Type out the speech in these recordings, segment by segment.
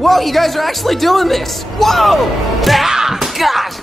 Whoa, you guys are actually doing this! Whoa! Ah, gosh!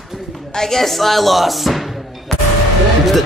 I guess I lost.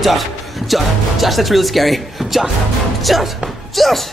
Josh, Josh, Josh, that's really scary. Josh, Josh, Josh,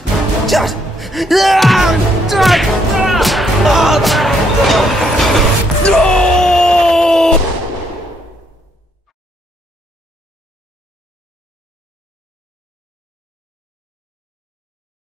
Josh. Ah, Josh,